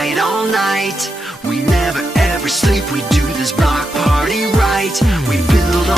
fight all night. We never ever sleep, we do this block party right. We build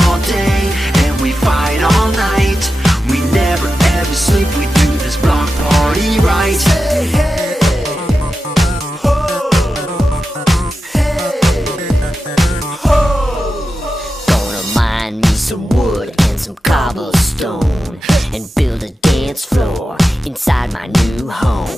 and build a dance floor inside my new home.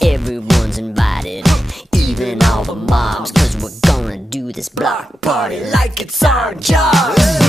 Everyone's invited, even all the moms, cause we're gonna do this block party like it's our job.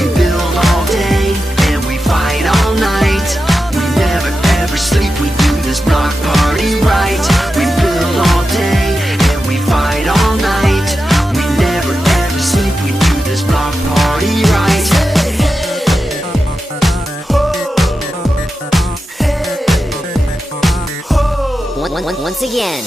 One- one- one- Once again.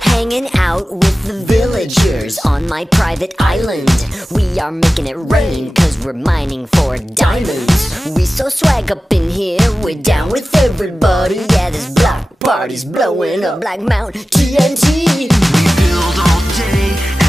Hanging out with the villagers on my private island. We are making it rain cause we're mining for diamonds. We so swag up in here, we're down with everybody. Yeah, this block party's blowing up like Mount TNT. We build all day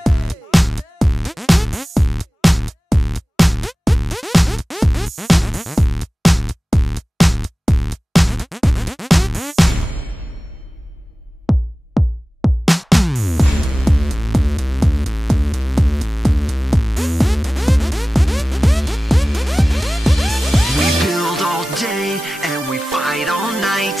fight all night.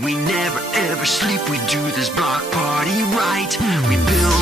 We never ever sleep, we do this block party right. We build